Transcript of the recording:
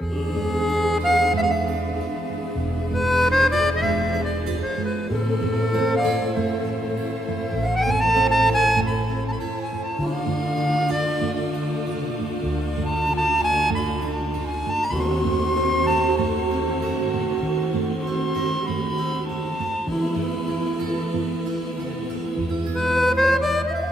Mm-hmm.